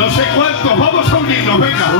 No sé cuántos, vamos a unirnos, venga.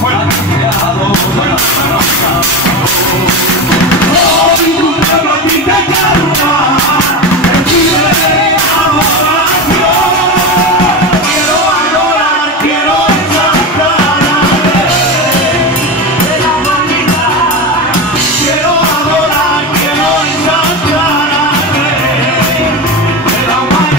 Fuera, fuera, fuera, fuera.